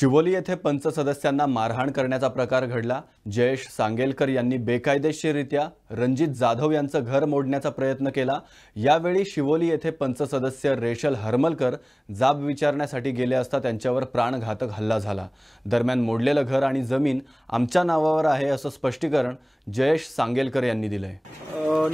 शिवोली येथे पंच सदस्यांना मारहाण करण्याचा प्रकार घडला. जयेश सांगेलकर यांनी बेकायदेशीररित्या रणजित जाधव यांचं घर मोडण्याचा प्रयत्न केला. यावेळी शिवोली येथे पंच सदस्य रेशल हरमलकर जाब विचारण्यासाठी गेले असता त्यांच्यावर प्राणघातक हल्ला झाला. दरम्यान मोडलेलं घर आणि जमीन आमच्या नावावर आहे असं स्पष्टीकरण जयेश सांगेलकर यांनी दिलंय.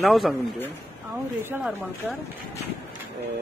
नाव सांग तुमचें. हांव Rachel Harmalkar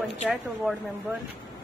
panchayat ward member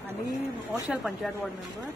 आनी ऑशल पंचायत वॉर्ड मेंबर.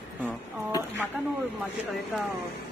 म्हाका न्हू म्हाजे एका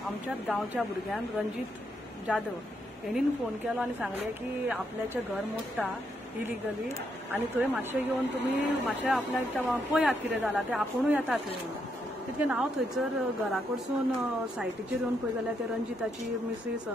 आमच्याच गांवच्या भुरग्यान रणजीत जाधव हेणीन फोन केलो आनी सांगलें की आपल्याचें घर मोडटा इलिगली आनी थंय मातशें येवन तुमी मातशें आपल्याच्या पळयात कितें जालां तें आपुणूय येता थंय तितकें हांव थंयसर घरा कडसून सायटीचेर येवन पळय जाल्यार ते रंजिताची मिसीस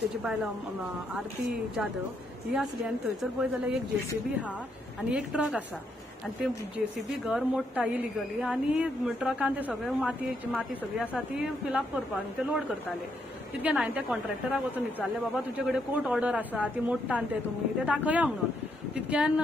तेजी बायल आरती जाधव ही आसली आनी थंयसर पळय जाल्यार एक जेसीबी आहा आनी एक ट्रक आसा आनी ते जेसीबी घर मोडटा इलिगली आनी ट्रकान ते सगळे माती माती सगळी आसा ती फिलअप करपाक ते लोड करताले तितक्यान हांवें त्या कॉन्ट्रॅक्टराक वचून विचारलें बाबा तुजे कडेन कोर्ट ऑर्डर आसा ती मोडटा आनी ते तुमी ते दाखया म्हणून. तितक्यान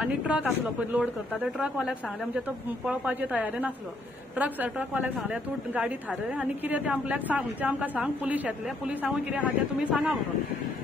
आनी ट्रक आसलो पळय लोड करता. ते ट्रकवाल्याक सांगलें म्हणजे तो पळोवपाचे तयारी नासलो. ट्रक ट्रकवाल्याक सांगलें तूं गाडी थारय आनी कितें तें आपल्याक सांग म्हणजे आमकां सांग पुलीस येतले पुलिसांकूय कितें आहा तें तुमी सांगा म्हणून.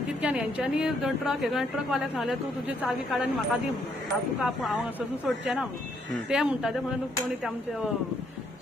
तितक्यान हेंच्यांनी ट्रक हे ट्रकवाल्याक सांगलें तूं तुजी चावी काड आनी म्हाका दी म्हणून तुका हांव हांगासरून सोडचें ना म्हणून ते म्हणटा ते म्हणून कोणी ते आमचे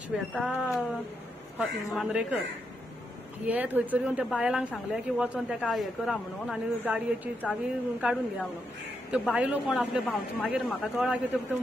श्वेता मांद्रेकर हे थंयसर येवन त्या बायलांक सांगलें की वचोन ताका हें करा म्हणून आनी गाडयेची चावी काडून घ्या म्हणून. त्यो बायलो कोण? आपले भावंस मागीर म्हाका कळ्ळां की त्यो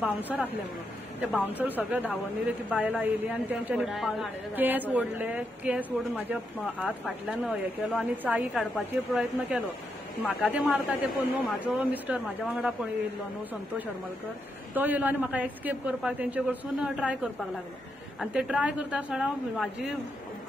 बाउन्सर आसले म्हणून. ते बाउन्सर सगळे धांवून येयले ती बायलां येयली आनी तेंच्यांनी पा- केंस ओडले केंस ओडून म्हाज्या हात फाटल्यान हें केलो आनी चावी काडपाचो प्रयत्न केलो. म्हाका ते मारता ते पळोवन न्हू म्हाजो मिस्टर म्हाज्या वांगडा कोण येयल्लो न्हू संतोष हरमलकर. तो येयलो आनी म्हाका एक्सकेप करपाक तेंचे कडसून ट्राय करपाक लागलो. आनी ते ट्राय करता आसतना म्हाजी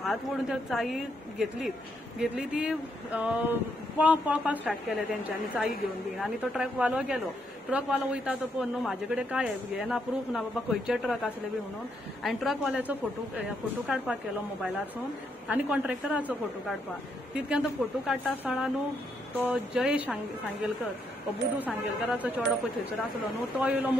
हात ओडून त्या चाई घेतली घेतली ती अं, पळपाक स्टार्ट केलें तेंच्यांनी चाई घेवन बीन आनी तो ट्रकवालो गेलो. ट्रकवालो वयता तो पळोवन न्हू म्हाजे कडेन काय हे ना प्रूफ ना बाबा खंयचे ट्रक आसले बी म्हणून. आनी ट्रकवाल्याचो फोटो फोटो काडपाक केलो मोबायलासून आनी कॉन्ट्रॅक्टराचो फोटो काडपाक तितक्यान तो फोटो काडटा आसतना न्हू तो जय सांगेलकर बुदू सांगेलकराचो चेडो पळय थंयसर आसलो न्हू तो येयलो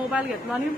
मोबायल घेतलो आनी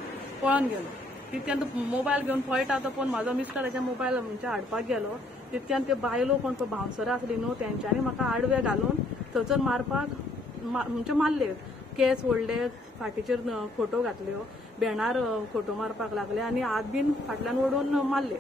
पळोवन गेलो. तितक्यान तो मोबायल घेवन पळयता तो पण म्हाजो मिस्टर हेच्या मोबायल म्हणजे हाडपाक गेलो. तितक्यान ते बायलो कोण पळय बाउन्सर आसली न्हू तेंच्यांनी म्हाका आडवे घालून थंयसर मारपाक म्हणजे मारले. केस ओडले फाटीचेर फोटो घातल्यो. भेणार फोटो मारपाक लागले आनी हात बीन फाटल्यान ओडून मारले.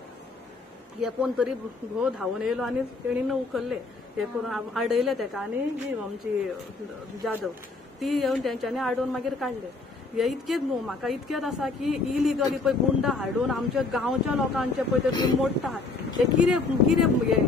हे पळोवन तरी घो धांवून येयलो आनी तेणीन उखल्ले. हे करून आडयले तेका. आनी ही आमची जाधव ती येवन तेंच्यांनी आडोवन मागीर काडले हे इतकेच न्हू म्हाका इतकेच आसा की इलिगली पळय गुंड हाडून आमच्या गांवच्या लोकांचे पळय ते मोडटात ते कितें कितें हे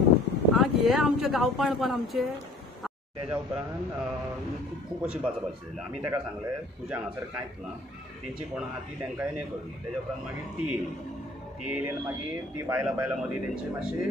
आं हे आमचे गांवपणपण आमचे. तेज्या उपरांत खूब खूब अशी बाजाबाजी जाली आमी ताका सांगलें तुज्या हांगासर कांयच ना. तेंची कोण आहा ती तांकां हें करून तेज्या उपरांत मागीर ती येयली ती येयली मागीर ती बायलां बायलां मदीं तेंची मातशी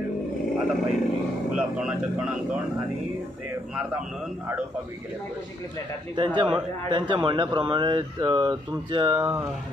आतापाई जाली गुलाब तोंडाच्या तोंडान तोंड आनी ते मारता म्हणून आडोवपाक बी गेले त्यांच्या म- त्यांच्या म्हणण्याप्रमाणे अ, तुमच्या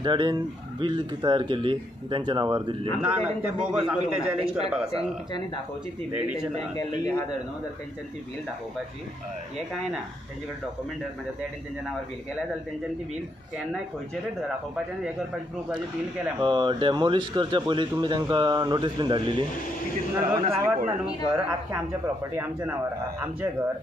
डॅडीन बिल तयार केली त्यांच्या नावावर दिल्ली ना ना ते बोगस आमी करपाक आसा तेंच्यांनी दाखोवची ती बिल तेंच्यानी आहा. न्हू तेंच्यांनी ती बिल दाखोवपाची हय. हे कांय ना तेंचे कडेन डॉक्युमेंट म्हणजे तेंच्या नावार बिल केल्या जाल्यार तेंच्यांनी ती बिल केन्नाय खंयचेरूय दाखोवपाचें आनी हें करपाचें प्रूफाची बिल केल्या डेमोलिश करच्या पयलीं तुमी तांकां नोटीस बीन धाडलेली. ती तितून रावत. ना न्हू घर आख्खें आमच्या प्रॉपर्टी आमच्या नावार आहा आमचें घर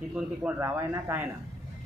तितून ती कोण रावाय ना कांय ना?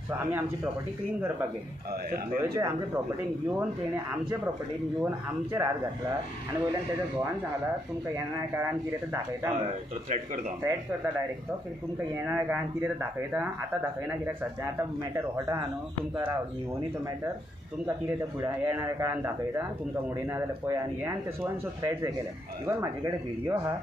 सो आमी आमची प्रॉपर्टी क्लीन करपाक गेली. सो थंय ते आमच्या प्रॉपर्टीन येवन तेणे आमचे प्रॉपर्टीन येवन आमचेर हात घातला. आनी वयल्यान तेच्या घोवान सांगला तुमकां येणाऱ्या काळान कितें तें दाखयता थ्रेट करता थ्रेट करता डायरेक्ट तो की तुमकां येणाऱ्या काळान कितें तें दाखयता आतां दाखयना कित्याक सद्या आतां मॅटर हॉट आहा न्हू तुमकां राव घेवनी तो मॅटर तुमकां कितें तें फुडें येणाऱ्या काळान दाखयता तुमकां मोडिना जाल्यार पळय आनी हे आनी ते सो आनी सो थ्रेट्स हे केल्या इवन म्हाजे कडेन व्हिडियो आहा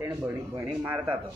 तेणे भयणीक भयणीक मारता तो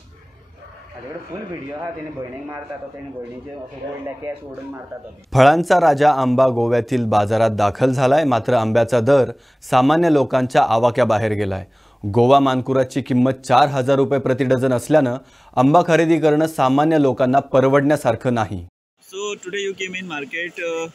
फूल व्हिडियो आहा तेणे भयणीक मारता तो तेणे भयणीचे अशे ओडल्या कॅश ओडून मारता तो फळांचा राजा आंबा गोव्यातील बाजारात दाखल झालाय मात्र आंब्याचा दर सामान्य लोकांच्या आवाक्याबाहेर गेलाय गोवा मानकुराची किंमत चार हजार रुपये प्रति डझन असल्यानं आंबा खरेदी करणं सामान्य लोकांना परवडण्यासारखं नाही So today you came in market. Uh,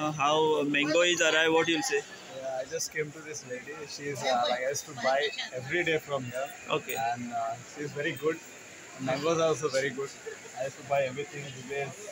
uh, how mango is arrived? What you'll say? Yeah, I just came to this lady. She's uh, like I used to buy every day from here, Okay. and uh, she's very good. mangoes are also very good. I used to buy everything Jubilees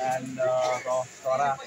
and uh, raw Tora.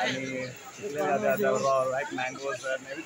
I mean, there, there were like mangoes and everything.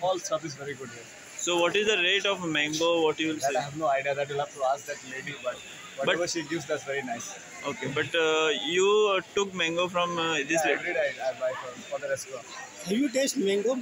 All stuff is very good here. So what is the rate of mango? What you will that say? I have no idea. That you'll have to ask that lady. But whatever but, she gives, that's very nice. Okay, but uh, you uh, took mango from uh, this yeah, lady. I, I buy for for the restaurant. Have you tasted mango?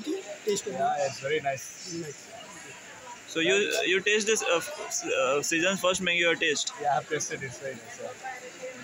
Taste yeah, it's very nice. nice. So you you taste this uh, uh, season first mango you taste. Yeah, I have tasted it very nice.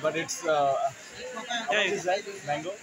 But it's uh, yeah, it's right mango.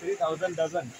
Three thousand dozen.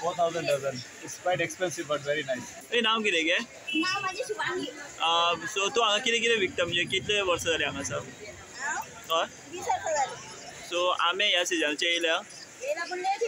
Four thousand dozen. It's quite expensive but very nice. हे नाव कितें गे? नाव माझे शुभांगी. आह so तू हांगा कितें कितें विकता म्हणजे कितले वर्स जाले हांगा सर? हय. वीस वर्स जाले. So आमे ह्या सिजनाचे येयल्या. येयला पण लेट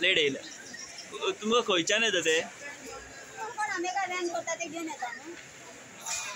लेट येयल्या तुमकां खंयच्यान येता ते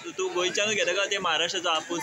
ते गोंयच्यानूच घेता काय ते महाराष्ट्राचो आपूस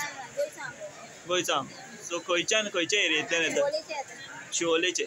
गोंयचा सो खंयच्यान खंयच्या एरियेंतल्यान येता शिवोलेचे.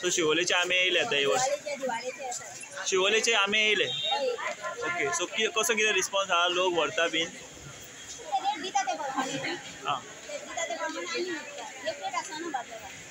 सो शिवोलेचे आमे येयले आता हे वर्स शिवोलेचे आमे येयले. ओके सो कसो कितें रिस्पॉन्स आहा लोक व्हरता बीन? आं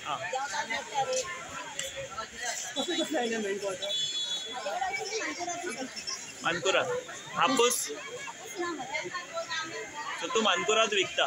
आं कसं कसं आहे आता? मानकुरात हापूस. तूं मानकुरात विकता.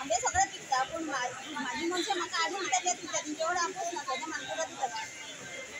आंबे सगळं पूण मा- माझी मनशां म्हाका दितात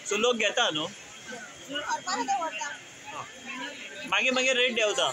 सो लोक घेता न्हू व्हरपाक ते व्हरता मागीर मागीर रेट देंवता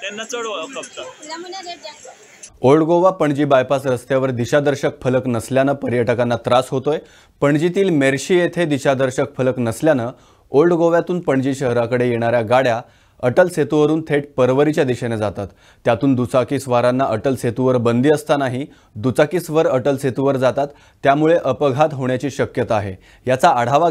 तेन्ना चड खपता फुडल्या म्हयन्याक रेट देंवता ओल्ड गोवा पणजी बायपास रस्त्यावर दिशादर्शक फलक नसल्यानं पर्यटकांना त्रास होतोय. पणजीतील मेर्शी येथे दिशादर्शक फलक नसल्यानं ओल्ड गोव्यातून पणजी शहराकडे येणाऱ्या गाड्या अटल सेतूवरून थेट परवरीच्या दिशेने जातात. त्यातून दुचाकीस्वारांना अटल सेतूवर बंदी असतानाही दुचाकीस्वर अटल सेतूवर जातात. त्यामुळे अपघात होण्याची शक्यता आहे. याचा आढावा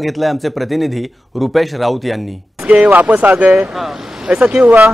घेतलाय आमचे प्रतिनिधी रुपेश राऊत यांनी. के वापस आ गए. ऐसा क्यों हुआ?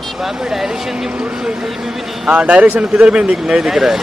डायरेक्शन की बोर्ड तो हाँ डायरेक्शन किधर भी नहीं नहीं दिख रहा है।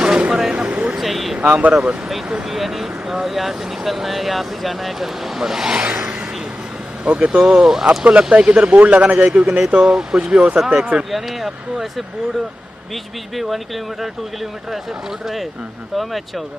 प्रॉपर है ना बोर्ड चाहिए। हाँ बराबर। कहीं तो भी यानी यहाँ से निकलना है यहाँ पे जाना है करके बराबर। ओके तो आपको लगता है कि इधर बोर्ड लगाना चाहिए क्योंकि नहीं तो कुछ भी हो सकता है हाँ, एक्सीडेंट यानी आपको ऐसे बोर्ड बीच बीच भी वन किलोमीटर टू किलोमीटर ऐसे बोर्ड रहे तो हमें अच्छा होगा।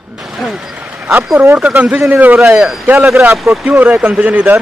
आपको रोड का कंफ्यूजन इधर हो रहा है क्या लग रहा है आपको? क्यों हो रहा है कंफ्यूजन इधर?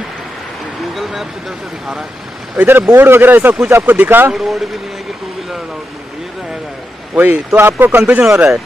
गूगल मैप इधर से दिखा रहा है। इधर बोर्ड वगैरह ऐसा कुछ आपको दिखा? रोड वोड भी नहीं है कि टू व्हीलर अलाउड नहीं ये रहेगा वही तो आपको कंफ्यूजन हो रहा है?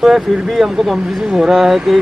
तो फिर भी हमको कंफ्यूजिंग हो रहा है कि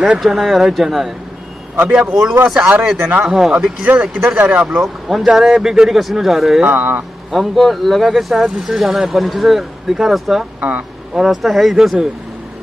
लेफ़्ट जाना है या राइट जाना है। अभी आप ओल्ड गोवा से आ रहे थे ना? हाँ। अभी किधर किधर जा रहे हैं आप लोग? हम जा रहे हैं बिग डैडी कसिनो जा रहे हैं। हाँ हाँ। हमको लगा कि शायद नीचे जाना है पर नीचे से दिखा रास्ता। हाँ। और रास्ता है इधर से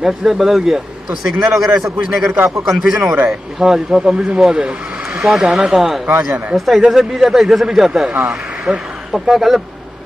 लेफ़्ट से बदल गया। तो सिग्नल वगैरह ऐसा कुछ नहीं करके आपको कंफ्यूजन हो रहा है? हाँ जी थोड़ा कंफ्यूजन बहुत है। कहाँ जाना कहाँ है? कहाँ जाना है? रास्ता इधर से भी जाता है इधर से भी जाता है। हाँ। पर पक्का कल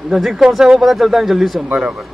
नज़दीक कौन सा है वो पता चलता नहीं जल्दी से बराबर।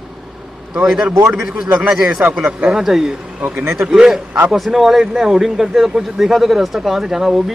तो इधर बोर्ड भी कुछ लगना चाहिए ऐसा आपको लगता है? चाहिए। ओके नहीं तो ये आप कसिनो वाले इतने होर्डिंग करते हैं तो कुछ दिखा दो कि रास्ता कहाँ से जाना वो भी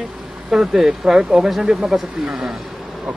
कर सकते हैं। प्राइवेट ऑर्गेनाइजेशन भी अपना कर सकती है।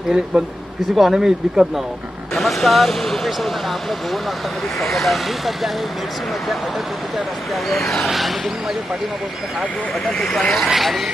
ये किसी को आने में दिक्कत ना हो। नमस्कार मी रुपेश चौधरी आपलं गोवन वार्तामध्ये स्वागत आहे मी सध्या आहे मेडशीमध्ये अटल सेतूच्या रस्त्यावर आणि तुम्ही माझ्या पाठीमागं बघता हा जो अटल सेतू आहे. आणि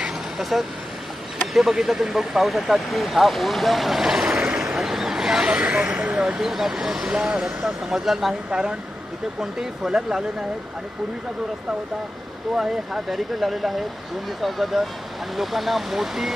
तसंच ते बघितलं तुम्ही बघू पाहू शकता की हा ओल्ड आणि तिला रस्ता समजला नाही कारण इथे कोणतेही फलक लावले नाहीत. आणि पूर्वीचा जो रस्ता होता तो आहे हा बॅरिकेड लावलेला आहे दोन दिवसा अगोदर आणि लोकांना मोठी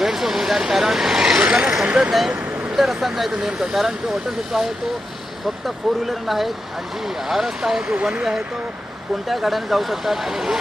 गैरसोय होणार कारण लोकांना समजत नाही कुठल्या रस्त्यानं जायचं नेमकं. कारण जो ऑटो सेतू आहे तो फक्त फोर व्हीलर आहेत आणि जी हा रस्ता आहे जो वन वे आहे तो कोणत्या गाड्याने जाऊ शकतात. आणि लोक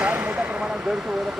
फार मोठ्या प्रमाणात गैरसोय होत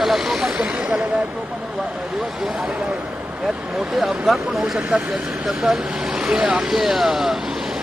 झाला तो पण कंप्लीट झालेला आहे तो पण दिवस घेऊन आलेला आहे. यात मोठे अपघात पण होऊ शकतात याची दखल जे आमचे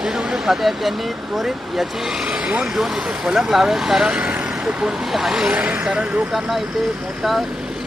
पी डब्ल्यू खाते आहेत त्यांनी त्वरित याची नोंद घेऊन इथे फलक लावेल कारण इथे कोणतीही हानी होऊ नये कारण लोकांना इथे मोठा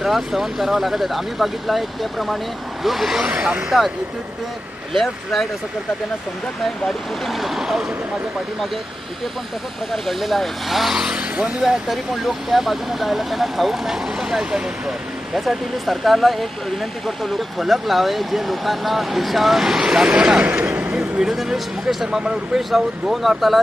त्रास सहन करावा लागत आहे. आम्ही बघितलं आहे त्याप्रमाणे लोक इथे थांबतात. इथे तिथे लेफ्ट राईट असं करतात. त्यांना समजत नाही. गाडी कुठे मी नक्की पाहू शकते माझ्या पाठीमागे. इथे पण तसाच प्रकार घडलेला आहे. हा वन वे आहे तरी पण लोक त्या बाजूने जायला त्यांना ठाऊक नाही. कुठं जायचं नेमकं? यासाठी मी सरकारला एक विनंती करतो. लोक फलक लावे जे लोकांना दिशा दाखवणार. मी व्हिडिओ जर्नलिस्ट मुकेश शर्मा मला रुपेश राऊत दोन वार्ताला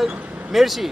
मेरशी.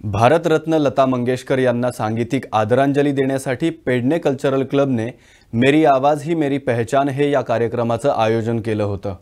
भारतरत्न लता मंगेशकर यांना सांगीतिक आदरांजली देण्यासाठी पेडणे कल्चरल क्लबने मेरी आवाज ही मेरी पहचान हे या कार्यक्रमाचं आयोजन केलं होतं.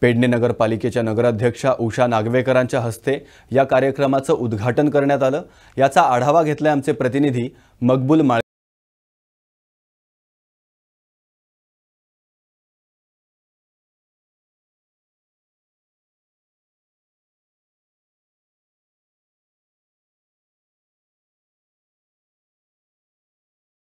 पेडणे नगरपालिकेच्या नगराध्यक्षा उषा नागवेकरांच्या हस्ते या कार्यक्रमाचं उद्घाटन करण्यात आलं. याचा आढावा घेतलाय आमचे प्रतिनिधी मकबूल माळ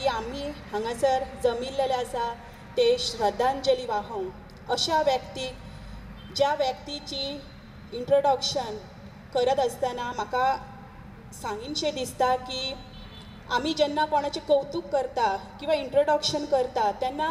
की आम्ही हांगासर जमिल्लेले आसा ते श्रद्धांजली वाहोवंक अशा व्यक्तीक ज्या व्यक्तीची इंट्रोडक्शन करत आसतना म्हाका सांगिनशें दिसता की आमी जेन्ना कोणाचें कौतूक करता किंवा इंट्रोडक्शन करता तेन्ना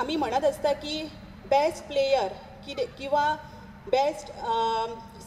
आमी म्हणत आसता की बेस्ट प्लेयर कितें किंवा बेस्ट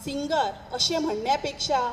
सिंगर अशें म्हणण्या पेक्षा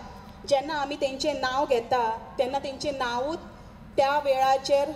जेन्ना आमी तेंचें नांव घेता तेन्ना तेंचें नांवूच त्या वेळाचेर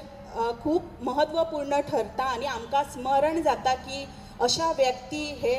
खूब महत्त्वपूर्ण ठरता आनी आमकां स्मरण जाता की अशा व्यक्ती हे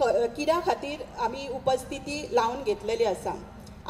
कित्या खातीर आमी उपस्थिती लावन घेतलेली आसा.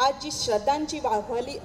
आज जी श्रद्धांची वाहली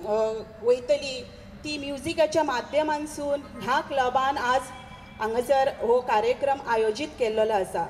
वयतली ती म्युजिकाच्या माध्यमांसून ह्या क्लबान आज हांगासर हो कार्यक्रम आयोजीत केल्लो आसा.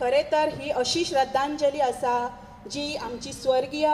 खरें तर ही अशी श्रद्धांजली आसा जी आमची स्वर्गीय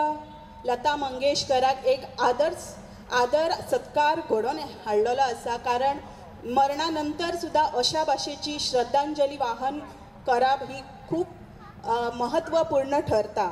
लता मंगेशकराक एक आदर्श आदर सत्कार घडोवन हाडलेलो आसा कारण मरणानंतर सुद्धा अशा भाशेची श्रद्धांजली वाहन करप ही खूब अ, महत्त्वपूर्ण ठरता.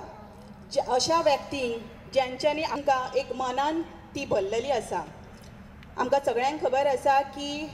जे अशा व्यक्तींक ज्यांच्यांनी आमकां एक मनान ती भरलेली आसा आमकां सगळ्यांक खबर आसा की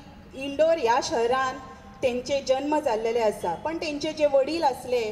इंडोर ह्या शहरान तेंचे जन्म जाल्लेले आसा पण तेंचे जे वडील आसले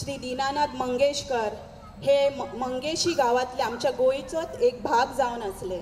श्री दिनानाथ मंगेशकर हे मंगेशी गांवांतले आमच्या गोंयचोच एक भाग जावन आसले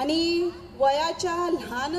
आनी वयाच्या ल्हान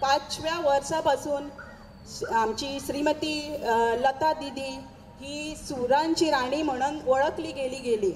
पांचव्या वर्सा पासून आमची श्रीमती लता दिदी ही सुरांची राणी म्हणून वळखली गेली गेली.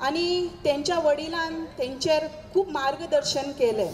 आनी तेंच्या वडिलान तेंचेर खूब मार्गदर्शन केलें.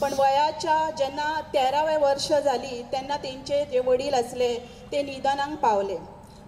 पण वयाच्या जेन्ना तेराव्या वर्ष झाली तेन्ना तेंचे जे वडील आसले ते निदानांक पावले.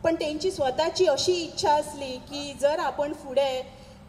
पण तेंची स्वताची अशी इच्छा आसली की जर आपण फुडें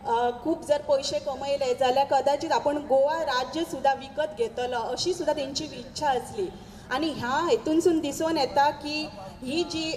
खूप खूब जर पयशे कमयले जाल्यार कदाचित आपण गोवा राज्य सुद्दां विकत घेतलो अशी सुद्दां तेंची इच्छा आसली आनी ह्या हेतूनसून दिसून येता की ही जी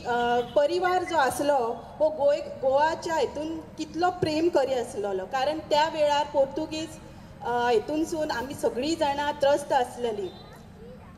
परिवार जो आसलो हो गोंय गोवाच्या हेतून कितलो प्रेम करी आसलेलो कारण त्या वेळार पोर्तुगीज हेतूनसून आमी सगळीं जाणां त्रस्त आसलेलीं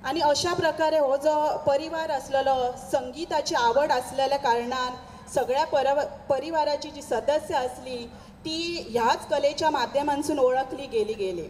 आनी अशा प्रकारे हो जो परिवार आसलेलो संगीताची आवड आसलेल्या कारणान सगळ्या परव परिवाराची जी सदस्य आसली ती ह्याच कलेच्या माध्यमांसून ओळखली गेली गेली.